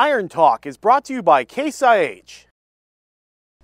Iron Talk is brought to you by Case IH.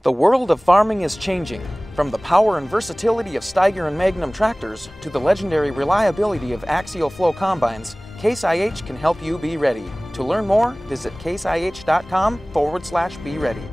The world of farming is changing. From the power and versatility of Steiger and Magnum tractors to the legendary reliability of axial flow combines, Case IH can help you be ready. To learn more, visit caseih.com forward slash be ready.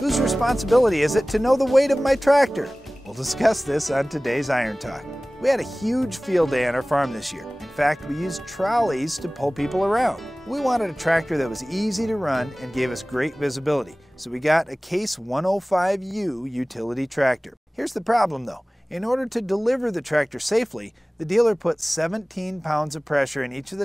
Whose responsibility is it to know the weight of my tractor? We'll discuss this on today's Iron Talk. We had a huge field day on our farm this year. In fact, we used trolleys to pull people around. We wanted a tractor that was easy to run and gave us great visibility, so we got a Case 105U utility tractor. Here's the problem though. In order to deliver the tractor safely, the dealer put 17 pounds of pressure in each of the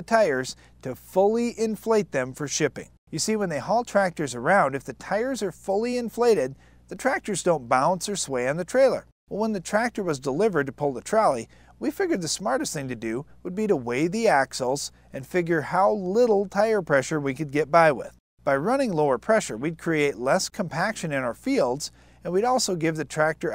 tires to fully inflate them for shipping. You see, when they haul tractors around, if the tires are fully inflated, the tractors don't bounce or sway on the trailer. Well, when the tractor was delivered to pull the trolley, we figured the smartest thing to do would be to weigh the axles and figure how little tire pressure we could get by with. By running lower pressure, we'd create less compaction in our fields, and we'd also give the tractor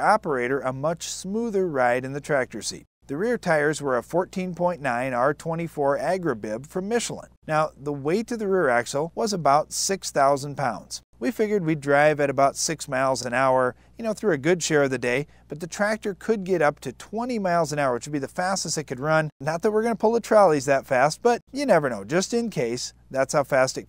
operator a much smoother ride in the tractor seat. The rear tires were a 14.9 R24 Agribib from Michelin. Now, the weight of the rear axle was about 6,000 pounds. We figured we'd drive at about 6 miles an hour, you know, through a good share of the day, but the tractor could get up to 20 miles an hour, which would be the fastest it could run. Not that we're going to pull the trolleys that fast, but you never know. Just in case, that's how fast it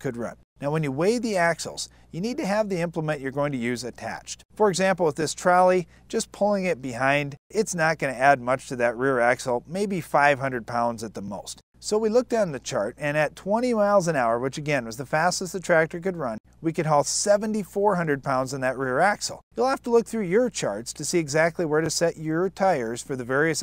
could run. Now when you weigh the axles, you need to have the implement you're going to use attached. For example, with this trolley, just pulling it behind, it's not going to add much to that rear axle, maybe 500 pounds at the most. So we looked down the chart, and at 20 miles an hour, which again was the fastest the tractor could run, we could haul 7,400 pounds on that rear axle. You'll have to look through your charts to see exactly where to set your tires for the various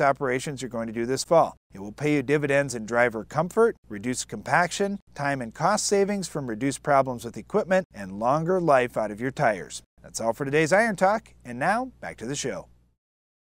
operations you're going to do this fall. It will pay you dividends in driver comfort, reduced compaction, time and cost savings from reduced problems with equipment, and longer life out of your tires. That's all for today's Iron Talk, and now back to the show.